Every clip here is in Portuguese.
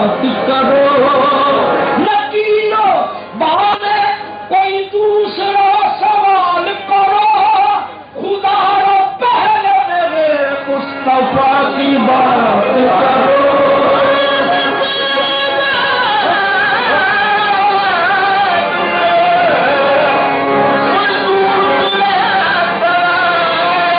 Nosso Salvador.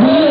Mm-hmm.